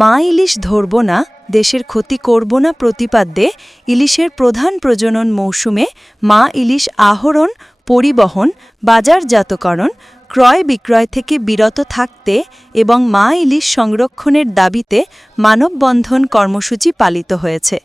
মা ইলিশ ধরব না, দেশের ক্ষতি করব না প্রতিপাদ্যে ইলিশের প্রধান প্রজনন মৌসুমে মা ইলিশ আহরণ, পরিবহন, বাজারজাতকরণ, ক্রয় বিক্রয় থেকে বিরত থাকতে এবং মা ইলিশ সংরক্ষণের দাবিতে মানববন্ধন কর্মসূচি পালিত হয়েছে।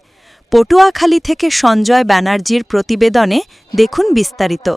পটুয়াখালী থেকে সঞ্জয় ব্যানার্জির প্রতিবেদনে দেখুন বিস্তারিত।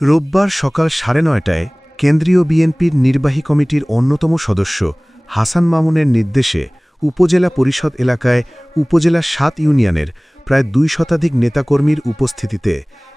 রোববার সকাল সাড়ে নয়টায় কেন্দ্রীয় বিএনপির নির্বাহী কমিটির অন্যতম সদস্য হাসান মামুনের নির্দেশে উপজেলা পরিষদ এলাকায় উপজেলা সাত ইউনিয়নের প্রায় দুই শতাধিক নেতাকর্মীর উপস্থিতিতে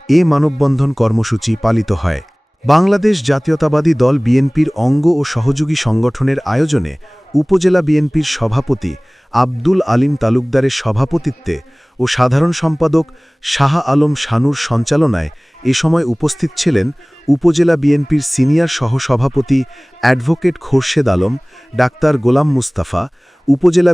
এ মানববন্ধন কর্মসূচি পালিত হয়। বাংলাদেশ জাতীয়তাবাদী দল বিএনপির অঙ্গ ও সহযোগী সংগঠনের আয়োজনে উপজেলা বিএনপির সভাপতি আব্দুল আলিম তালুকদারের সভাপতিত্বে ও সাধারণ সম্পাদক শাহ আলম শানুর সঞ্চালনায় এ সময় উপস্থিত ছিলেন উপজেলা বিএনপির সিনিয়র সহসভাপতি অ্যাডভোকেট খোরশেদ আলম, ডাক্তার গোলাম মুস্তাফা, উপজেলা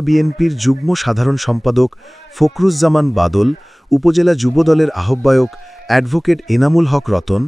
বিএনপির যুগ্ম সাধারণ সম্পাদক ফখরুজ্জামান বাদল, উপজেলা যুবদলের আহ্বায়ক অ্যাডভোকেট এনামুল হক রতন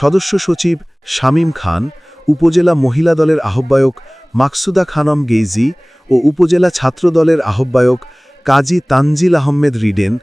সদস্য সচিব শামীম খান, উপজেলা মহিলা দলের আহ্বায়ক মাকসুদা খানম গেইজি ও উপজেলা ছাত্র দলের আহ্বায়ক কাজী তানজিল আহমেদ রিডেন,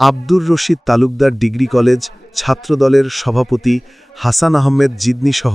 আব্দুর রশিদ তালুকদার ডিগ্রি কলেজ ছাত্রদলের সভাপতি হাসান আহমেদ জিদনিসহ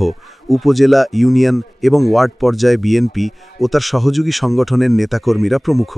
উপজেলা ইউনিয়ন এবং ওয়ার্ড পর্যায়ে বিএনপি ও তার সহযোগী সংগঠনের নেতাকর্মীরা প্রমুখ।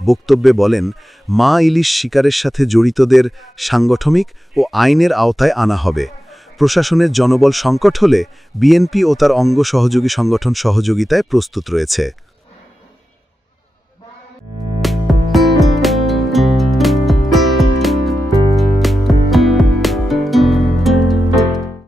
বক্তব্যে বলেন, মা ইলিশ শিকারের সাথে জড়িতদের সাংগঠনিক ও আইনের আওতায় আনা হবে। প্রশাসনের জনবল সংকট হলে বিএনপি ও তার অঙ্গ সহযোগী সংগঠন সহযোগিতায় প্রস্তুত রয়েছে।